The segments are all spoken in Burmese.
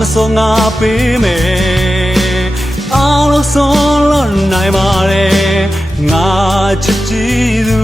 မစောငါပေးမယ်အောင်လို့ဆုံးလို့နိုင်ပါတယ်ငါချစ်ကြည်သူ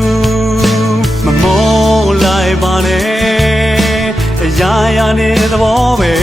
မမောလိုက်ပါနဲ့အရာရာနေသဘောပဲ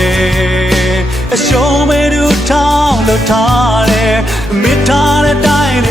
အရှုံးမဲ့သူထောင်းလို့ထားတယ်မိထားတဲ့တိုင်း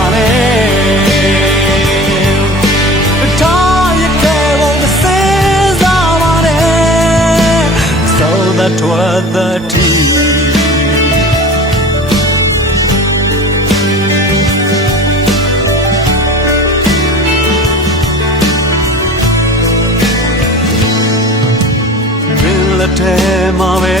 လက်ထဲမှာပဲ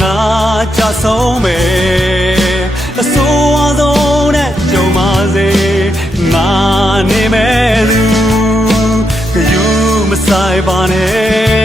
နာကြဆုံးပဲအဆိုးအဆုံးနဲ့ကြုံပါစေငါနေမဲ့သူကယူမဆိုင်ပါနဲ့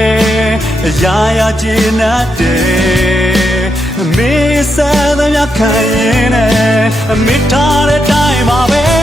အရာရာကျဉ်းနာတယ်မေးစားသမျှခံရင်နဲ့အမိထားတဲ့တိုင်းမှာပဲ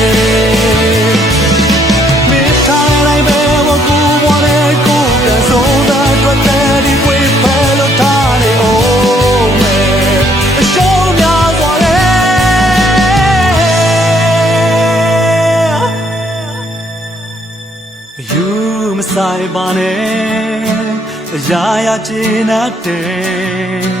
ဆိုင်ပါနဲ့အရာရာချင်တတ်တယ်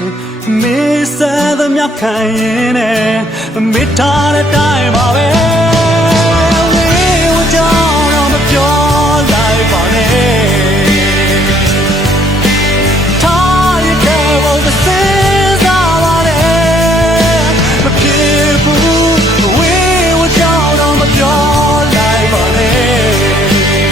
မေးစားသမျှခံရင်နဲ့မေးထားတဲ့တိုင်းပါပဲ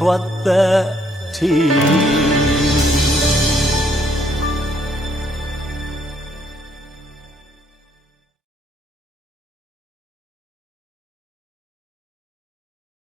what the tea